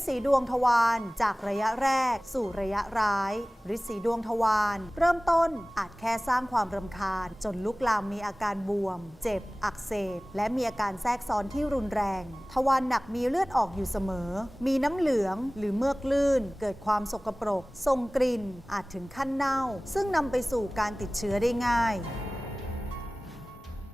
ฤทธิ์สีดวงทวารจากระยะแรก สู่ระยะร้ายฤทธิ์สีดวงทวารเริ่มต้นอาจแค่สร้างความรำคาญ จนลุกลามมีอาการบวม เจ็บ อักเสบ และมีอาการแทรกซ้อนที่รุนแรง ทวารหนักมีเลือดออกอยู่เสมอ มีน้ำเหลืองหรือเมือกลื่น เกิดความสกปรกทรงกลิ่นอาจถึงขั้นเน่า ซึ่งนำไปสู่การติดเชื้อได้ง่าย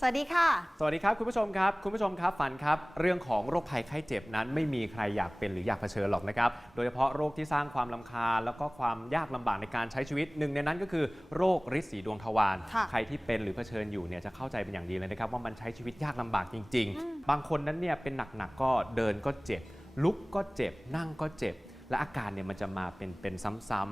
สวัสดีค่ะ สวัสดีครับคุณผู้ชมครับ คุณผู้ชมครับฝันครับ เรื่องของโรคภัยไข้เจ็บนั้นไม่มีใครอยากเป็นหรืออยากเผชิญหรอกนะครับ โดยเฉพาะโรคที่สร้างความลำคาญแล้วก็ความยากลำบากในการใช้ชีวิตหนึ่งในนั้นก็คือโรคริดสีดวงทวารค่ะใครที่เป็นหรือเผชิญอยู่เนี่ยจะเข้าใจเป็นอย่างดีเลยนะครับว่ามันใช้ชีวิตยากลำบากจริง ๆ บางคนนั้นเนี่ยเป็นหนักๆก็เดินก็เจ็บ ลุกก็เจ็บ นั่งก็เจ็บ และอาการเนี่ยมันจะมาเป็นเป็นซ้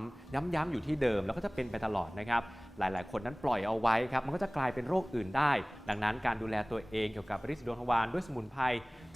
ำๆย้ำๆอยู่ที่เดิม แล้วก็จะเป็นไปตลอดนะครับ หลาย ๆ คนนั้นปล่อยเอาไว้ครับมันก็จะกลายเป็นโรคอื่นได้ ดังนั้นการดูแลตัวเองเกี่ยวกับริดดวงทวารด้วยสมุนไพร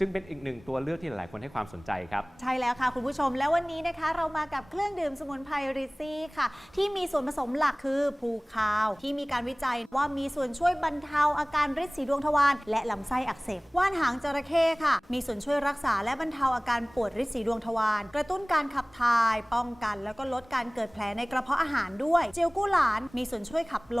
จึงเป็นอีกหนึ่งตัวเลือกที่หลายคนให้ความสนใจครับ ใช่แล้วค่ะคุณผู้ชม แล้ววันนี้นะคะ เรามากับเครื่องดื่มสมุนไพรริซี่ค่ะ ที่มีส่วนผสมหลักคือภูคาว ที่มีการวิจัยว่ามีส่วนช่วยบรรเทาอาการริดสีดวงทวารและลำไส้อักเสบว่านหางจระเข้ค่ะ มีส่วนช่วยรักษาและบรรเทาอาการปวดริดสีดวงทวารกระตุ้นการขับถ่าย ป้องกัน แล้วก็ลดการเกิดแผลในกระเพาะอาหารด้วยเจลกู้หลาน มีส่วนช่วยขับล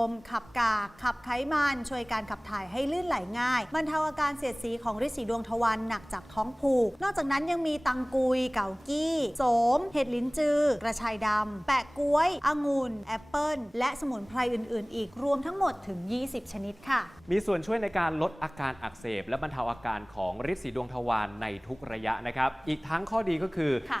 ม ขับกากขับไขมันช่วยการขับถ่ายให้ลื่นไหลง่ายบรรเทาอาการเสียดสีของริดสีดวงทวารหนักจากท้องผูก นอกจากนั้นยังมีตังกุย เกากี้โสม เห็ดลิ้นจือ กระชายดำ แปะกล้วย องุ่น แอปเปิลและสมุนไพรอื่น ๆ อีกรวมทั้งหมดถึง 20 ชนิดค่ะ มีส่วนช่วยในการลดอาการอักเสบ และบรรเทาอาการของริดสีดวงทวารในทุกระยะนะครับ อีกทั้งข้อดีก็คือค่ะ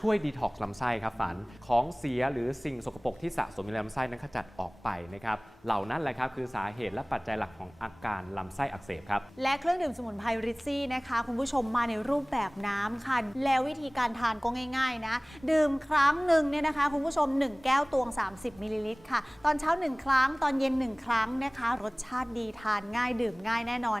ช่วยดีท็อกซ์ลำไส้ครับฝัน ของเสียหรือสิ่งสกปรกที่สะสมในลำไส้นั้นขจัดออกไปนะครับ เหล่านั้นแหละครับคือสาเหตุและปัจจัยหลักของอาการลำไส้อักเสบครับ และเครื่องดื่มสมุนไพรริซซี่นะคะ คุณผู้ชมมาในรูปแบบน้ำค่ะ แล้ววิธีการทานก็ง่ายๆนะ ดื่มครั้งหนึ่งเนี่ยนะคะ คุณผู้ชม 1 แก้วตวง 30มิลลิลิตรค่ะ ตอนเช้า 1 ครั้ง ตอนเย็น 1 ครั้งนะคะ รสชาติดีทานง่ายดื่มง่ายแน่นอน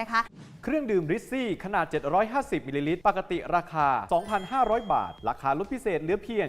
นะคะเครื่องดื่มริซซี่ขนาด 750 มิลลิลิตร ปกติราคา 2,500 บาท ราคาลดพิเศษเหลือเพียง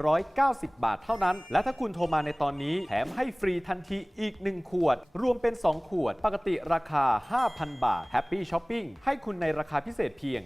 1,490 บาทเท่านั้น และถ้าคุณโทรมาในตอนนี้ แถมให้ฟรีทันทีอีก 1 ขวด รวมเป็น 2 ขวด ปกติราคา 5,000 บาท Happy Shopping ให้คุณในราคาพิเศษเพียง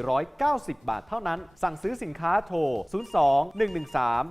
1,490 บาทเท่านั้น สั่งซื้อสินค้าโทร 02 113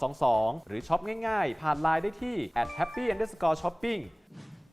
2222 หรือช็อปง่ายๆ ผ่านไลน์ได้ที่ at happy underscore shopping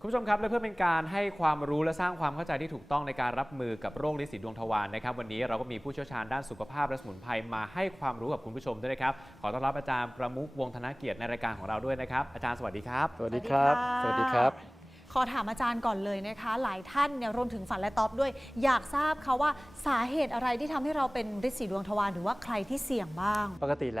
คุณผู้ชมครับและเพื่อเป็นการให้ความรู้และสร้างความเข้าใจที่ถูกต้องในการรับมือกับโรคลินสีดวงทวารนะครับ วันนี้เราก็มีผู้เชี่ยวชาญด้านสุขภาพและสมุนไพรมาให้ความรู้กับคุณผู้ชมด้วยนะครับ ขอต้อนรับอาจารย์ประมุขวงธนเกียรติในรายการของเราด้วยนะครับ อาจารย์สวัสดีครับ สวัสดีครับสสวัวัสสดีดีคครัรับบ ขอถามอาจารย์ก่อนเลยนะคะ หลายท่านเนี่ยรวมถึงฝันและท็อปด้วย อยากทราบค่ะว่าสาเหตุอะไรที่ทำให้เราเป็นฤทธิ์สีดวงทวารหรือว่าใครที่เสี่ยงบ้าง ปกติแ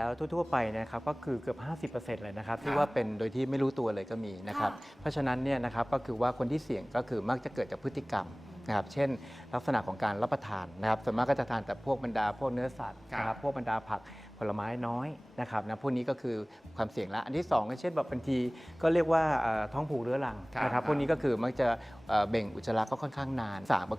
ล้วทั่วๆไปนะครับก็คือเกือบ 50%เลยนะครับที่ว่าเป็นโดยที่ไม่รู้ตัวเลยก็มีนะครับค่ะเพราะฉะนั้นเนี่ยนะครับก็คือว่าคนที่เสี่ยงก็คือมักจะเกิดจากพฤติกรรมนะครับเช่น ลักษณะของการรับประทานนะครับส่วนมากก็จะทานแต่พวกบรรดาพวกเนื้อสัตว์นะคครัรับบพวกบรรดาผัก ผลไม้น้อยนะครับนะพวกนี้ก็คือความเสี่ยงละอันที่สองก็เช่นแบบบางทีก็เรียกว่าเอ่อท้องผูกเรื้อรังครับนะครับพวกนี้ก็คือมักจะเอ่อเบ่งอุจจาระก็ค่อนข้างนานสามก็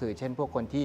คือ เช่นพวกคนที่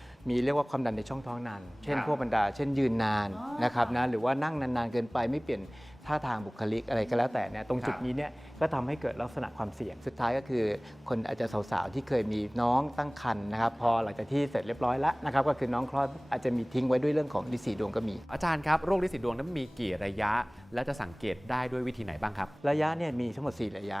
มีเรียกว่าความดันในช่องท้องนาน เช่นครับพวกบรรดา เช่นยืนนานอ๋อนะครับนะหรือว่านั่งนานๆเกินไปไม่เปลี่ยน ท่าทางบุคลิกอะไรก็แล้วแต่เนี่ยตรงจุดครับนี้เนี่ยก็ทำให้เกิดลักษณะความเสี่ยง สุดท้ายก็คือคนอาจจะสาวๆที่เคยมีน้องตั้งครรภ์นะครับพอหลังจากที่เสร็จเรียบร้อยแล้วนะครับก็คือน้องคลอดอาจจะมีทิ้งไว้ด้วยเรื่องของดิสีดวงก็มี อาจารย์ครับโรคลินสีดวงนั้นมีกี่ระยะ และจะสังเกตได้ด้วยวิธีไหนบ้างครับ ระยะเนี่ยมีทั้งหมด 4 ระยะ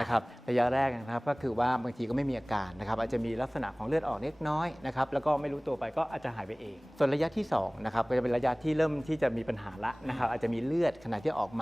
นะครับระยะแรกนะครับก็คือว่าบางทีก็ไม่มีอาการนะครับอาจจะมีลักษณะของเลือดออกเล็กน้อยนะครับแล้วก็ไม่รู้ตัวไปก็อาจจะหายไปเอง ส่วนระยะที่2นะครับก็จะเป็นระยะที่เริ่มที่จะมีปัญหาละนะครับอาจจะมีเลือดขณะที่ออกมา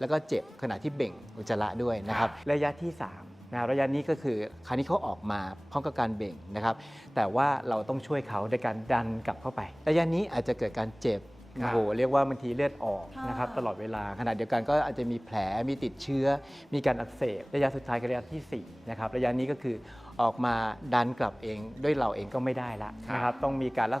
แล้วก็เจ็บขณะที่เบ่งอุจจาระด้วยนะครับระยะที่ 3นะครับระยะนี้ก็คือคราวนี้เขาออกมาพร้อมกับการเบ่งนะครับ แต่ว่าเราต้องช่วยเขาในการดันกลับเข้าไป ระยะนี้อาจจะเกิดการเจ็บครัโอ้บโหเรียกว่าบางทีเลือดออกค่ะนะครับตลอดเวลาขณะเดียวกันก็อาจจะมีแผลมีติดเชื้อ มีการอักเสบ ระยะสุดท้ายคือระยะที่4นะครับระยะนี้ก็คือ ออกมาดันกลับเองด้วยเราเองก็ไม่ได้ละครับนะครับต้องมีการรั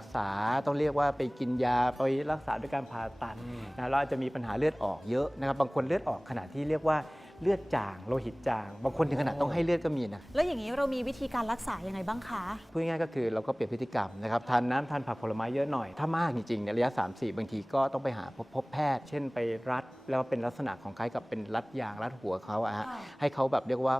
กษาต้องเรียกว่าไปกินยาไปรักษาด้วยการผ่าตัดอืมนะแล้วอาจจะมีปัญหาเลือดออกเยอะนะครับบางคนเลือดออกขณะที่เรียกว่าเลือดจางโลหิตจาง บางคนถึงขนาดต้องให้เลือดก็มีนะแล้วอย่างนี้เรามีวิธีการรักษายังไงบ้างคะพูดง่ายๆก็คือเราก็เปลี่ยนพฤติกรรมนะครับทานน้ำทานผักผลไม้เยอะหน่อย ถ้ามากจริงๆเนี่ยระยะ 3 4 บางทีก็ต้องไปหาพบพบแพทย์ เช่นไปรัด แล้วเป็นลักษณะของคล้ายกับเป็นรัดยางรัดหัวเขาอะฮะค่ะให้เขาแบบเรียกว่า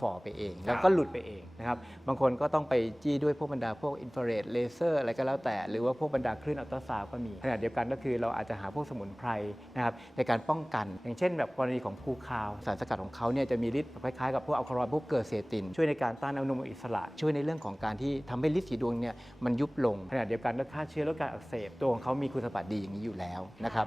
ฝ่อไปเอง แล้วก็หลุดไปเองนะครับบางคนก็ต้องไปจี้ด้วยพวกบรรดาพวกอินฟราเรดเลเซอร์อะไรก็แล้วแต่ หรือว่าพวกบรรดาคลื่นอัลตราซาวด์ก็มีขณะเดียวกันก็คือเราอาจจะหาพวกสมุนไพรนะครับในการป้องกัน อย่างเช่น แบบกรณีของภูคาวสารสกัดของเขาเนี่ยจะมีฤทธิ์คล้ายๆกับพวกอัลคาลอยด์พวกเกอร์เซติน ช่วยในการต้านอนุมูลอิสระ ช่วยในเรื่องของการที่ทำให้ฤทธิ์สีดวงเนี่ยมันยุบลงขณะเดียวกันก็ฆ่าเชื้อลดการอักเสบตัวของเขามีคุณสมบัติดีอย่างนี้อยู่แล้วนะครับ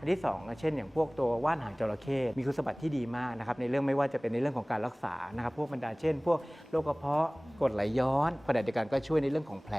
อันที่สองก็เช่นอย่างพวกตัวว่านหางจระเข้มีคุณสมบัติที่ดีมากนะครับในเรื่องไม่ว่าจะเป็นในเรื่องของการรักษานะครับพวกบรรดาเช่น พวกโรคกระเพาะกรดไหลย้อนขณะเดียวกันก็ช่วยในเรื่องของแผล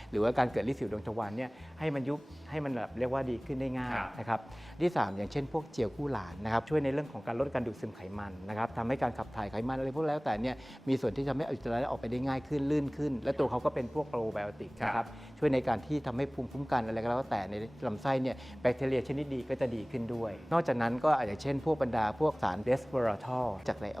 หรือว่าการเกิดฤทธิ์สิวดวงทวารเนี่ยให้มันยุบให้มันแบบเรียกว่าดีขึ้นได้ง่ายนะครับที่ 3 อย่างเช่น พวกเจียวกู้หลานนะครับช่วยในเรื่องของการลดการดูดซึมไขมันนะครับทำให้การขับถ่ายไขมันอะไรพวกแล้วแต่เนี่ยมีส่วนที่ทำให้อุจจาระออกไปได้ง่ายขึ้นลื่นขึ้น และตัวเขาก็เป็นพวกโปรไบโอติกนะครับช่วยในการที่ทำให้ภูมิคุ้มกันอะไรก็แล้วแต่ในลำไส้เนี่ยแบคทีเรียชนิดดีก็จะดีขึ้นด้วย นอกจากนั้นก็อาจจะเช่น พวกบรรดาพวกสารเดสเปอร์ทอลจากไรอ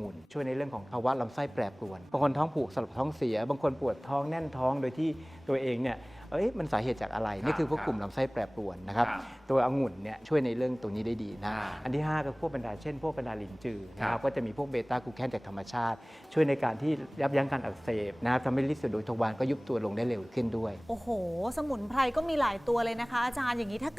งุ่น ช่วยในเรื่องของภาวะลำไส้แปรปรวนบางคนท้องผูกสลับท้องเสีย บางคนปวดท้องแน่นท้องโดยที่ตัวเองเนี่ย เอ้ยมันสาเหตุจากอะไร นี่คือพวกกลุ่มลำไส้แปรปรวนนะครับครับตัวองุ่นเนี่ยช่วยในเรื่องตรงนี้ได้ดีนะอ่าอันที่ 5 ก็พวกบรรดาเช่น พวกบรรดาลินจือนะคครัรับบก็จะมีพวกเบต้ากลูแคนจากธรรมชาติ ช่วยในการที่ยับยั้งการอักเสบนะครับทำให้ลิสิดวงทวารก็ยุบตัวลงได้เร็วขึ้นด้วย โอ้โห สมุนไพรก็มีหลายตัวเลยนะคะ อาจารย์อย่างนี้ถ้าเ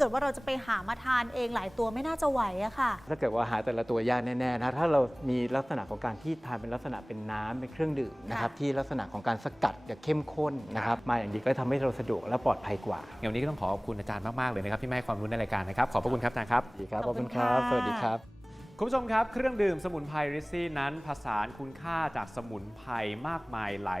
กิดว่าเราจะไปหามาทานเองหลายตัวไม่น่าจะไหวอะค่ะ ถ้าเกิดว่าหาแต่ละตัวยากแน่ๆนะ ถ้าเรามีลักษณะของการที่ทานเป็นลักษณะเป็นน้ำเป็นเครื่องดื่มนะครับค่ะที่ลักษณะของการสกัดอย่างเข้มข้นนะครับมาอย่างดีก็ทำให้เราสะดวกและปลอดภัยกว่างั้นวันนี้ก็ต้องขอขอบคุณอาจารย์มากๆเลยนะครับที่มาให้ความรู้ในรายการนะครับขอบพระคุณครับอาจารย์ครับสวัสดีครับขขออบบคุคุณณค่ะครับ สวัสดีครับ คุณผู้ชมครับ เครื่องดื่มสมุนไพรริซี่นั้นผสานคุณค่าจากสมุนไพรมากมายหลาย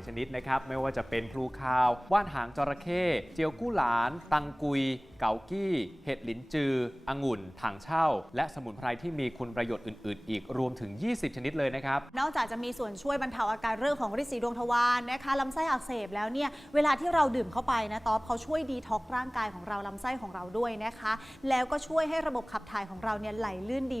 ชนิดนะครับ ไม่ว่าจะเป็นพลูคาว ว่านหางจระเข้เจียวกู้หลาน ตังกุย เกากี้ เห็ดหลินจือ องุ่น ถังเช่า และสมุนไพรที่มีคุณประโยชน์อื่น ๆ อีกรวมถึง 20 ชนิดเลยนะครับ นอกจากจะมีส่วนช่วยบรรเทาอาการเรื่องของฤทธิ์สีดวงทวารนะคะลำไส้อักเสบแล้วเนี่ยเวลาที่เราดื่มเข้าไปนะต๊อบเขาช่วยดีท็อกร่างกายของเราลำไส้ของเราด้วยนะคะ แล้วก็ช่วยให้ระบบขับถ่ายของเราเนี่ยไหลลื่นดี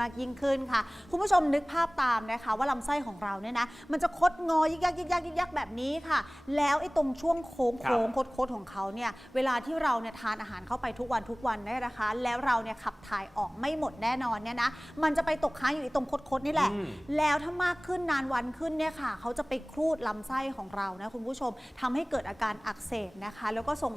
มากยิ่งขึ้นค่ะ คุณผู้ชมนึกภาพตามนะคะ ว่าลำไส้ของเราเนี่ยนะมันจะคดงอยิกยักยิกยักยิกยักแบบนี้ค่ะ แล้วไอ้ตรงช่วงโค้งครับ โค้งคดๆของเขาเนี่ยเวลาที่เราเนี่ยทานอาหารเข้าไปทุกวันทุกวันเนี่ยนะคะ แล้วเราเนี่ยขับถ่ายออกไม่หมดแน่นอนเนี่ยนะมันจะไปตกค้างอยู่ในตรงคดๆนี่แหละ อืม แล้วถ้ามากขึ้นนานวันขึ้นเนี่ยค่ะ เขาจะไปครูดลำไส้ของเรานะคุณผู้ชมทำให้เกิดอาการอักเสบนะคะ แล้วก็ส่ง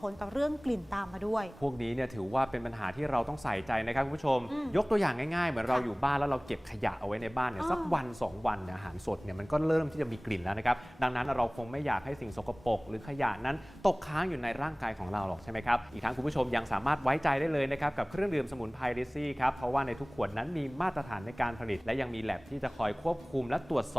ผลต่อเรื่องกลิ่นตามมาด้วย พวกนี้เนี่ยถือว่าเป็นปัญหาที่เราต้องใส่ใจนะครับคุณผู้ชม อืมยกตัวอย่างง่ายๆ เหมือนเราค่ะอยู่บ้านแล้วเราเก็บขยะเอาไว้ในบ้านเนี่ยอ๋อสักวันสองวันเนี่ยอาหารสดเนี่ยมันก็เริ่มที่จะมีกลิ่นแล้วนะครับดังนั้นเราคงไม่อยากให้สิ่งสกปรกหรือขยะนั้นตกค้างอยู่ในร่างกายของเราหรอกใช่ไหมครับอีกทั้งคุณผู้ชมยังสามารถไว้ใจได้เลยนะครับกับเครื่องดื่มสมุนไพรริซี่ครับเพราะว่าในทุกขวดนั้นมีมาตรฐานในการผลิต และยังมีแลบที่จะคอยควบคุม และตรวจส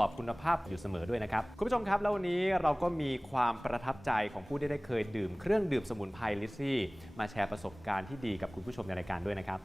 อบคุณภาพอยู่เสมอด้วยนะครับคุณผู้ชมครับแล้ววันนี้เราก็มีความประทับใจของผู้ที่ได้เคยดื่มเครื่องดื่มสมุนไพรลิซี่มาแชร์ประสบการณ์ที่ดีกับคุณผู้ชมในรายการด้วยนะครับ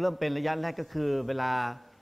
เริ่มเป็นระยะแรกก็คือเวลา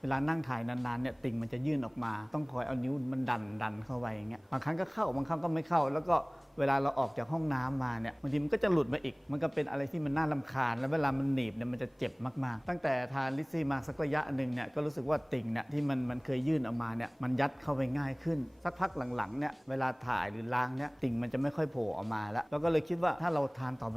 เวลานั่งถ่ายนานๆเนี่ยติ่งมันจะยื่นออกมา ต้องคอยเอานิ้วมันดันดันเข้าไปอย่างเงี้ยบางครั้งก็เข้าบางครั้งก็ไม่เข้า แล้วก็เวลาเราออกจากห้องน้ำมาเนี่ยบางทีมันก็จะหลุดมาอีก มันก็เป็นอะไรที่มันน่าลำคาญ แล้วเวลามันหนีบเนี่ยมันจะเจ็บมากๆ ตั้งแต่ทานลิซซี่มาสักระยะหนึ่งเนี่ยก็รู้สึกว่าติ่งเนี่ยที่มันมันเคยยื่นออกมาเนี่ยมันยัดเข้าไปง่ายขึ้น สักพักหลังๆเนี่ยเวลาถ่ายหรือล้างเนี่ยติ่งมันจะไม่ค่อยโผล่ออกมาแล้วแล้วก็เลยคิดว่าถ้าเราทานต่อไป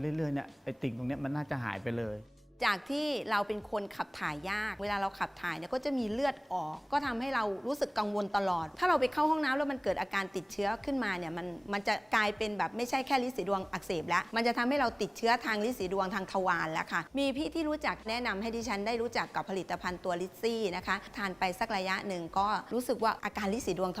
เรื่อยๆเนี่ยไอ้ติ่งตรงเนี้ยมันน่าจะหายไปเลย จากที่เราเป็นคนขับถ่ายยาก เวลาเราขับถ่ายเนี่ยก็จะมีเลือดออก ก็ทำให้เรารู้สึกกังวลตลอด ถ้าเราไปเข้าห้องน้ำแล้วมันเกิดอาการติดเชื้อขึ้นมาเนี่ยมันมันจะกลายเป็นแบบไม่ใช่แค่ลินสีดวงอักเสบแล้ว มันจะทำให้เราติดเชื้อทางลินสีดวงทางทวารแล้วค่ะ มีพี่ที่รู้จักแนะนำให้ดิฉันได้รู้จักกับผลิตภัณฑ์ตัวลิซซี่นะคะ ทานไปสักระยะหนึ่งก็รู้สึกว่าอาการลินสีดวงท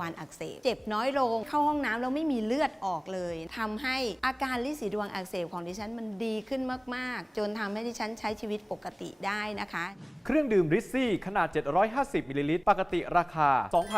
วารอักเสบเจ็บน้อยลง เข้าห้องน้ำแล้วไม่มีเลือดออกเลยทำให้อาการลินสีดวงอักเสบของดิฉันมันดีขึ้นมากๆ จนทำให้ดิฉันใช้ชีวิตปกติได้นะคะ เครื่องดื่มริซซี่ขนาด 750มิลลิลิตรปกติราคา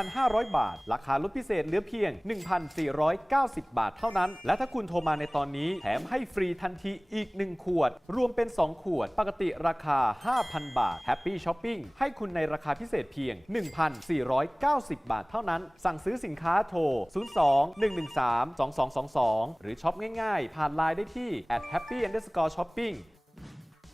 2,500 บาท ราคาลดพิเศษเหลือเพียง 1,490 บาทเท่านั้น และถ้าคุณโทรมาในตอนนี้แถมให้ฟรีทันทีอีก 1 ขวด รวมเป็น 2 ขวด ปกติราคา 5,000 บาท Happy Shopping ให้คุณในราคาพิเศษเพียง 1,490 บาทเท่านั้น สั่งซื้อสินค้าโทร 02 113 2222 หรือช็อปง่ายๆ ผ่านไลน์ได้ที่ at happy underscore shopping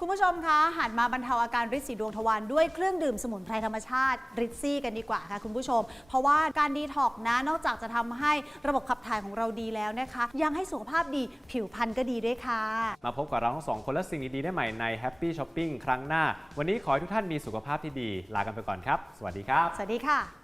คุณผู้ชมคะหันมาบรรเทาอาการริดสีดวงทวารด้วยเครื่องดื่มสมุนไพรธรรมชาติริดซี่กันดีกว่าค่ะคุณผู้ชม เพราะว่าการดีท็อกซ์นะนอกจากจะทำให้ระบบขับถ่ายของเราดีแล้วนะคะ ยังให้สุขภาพดีผิวพรรณก็ดีด้วยค่ะ มาพบกับเราทั้งสองคนและสิ่งดีๆได้ใหม่ใน Happy Shopping ครั้งหน้า วันนี้ขอให้ทุกท่านมีสุขภาพที่ดี ลากันไปก่อนครับ สวัสดีครับ สวัสดีค่ะ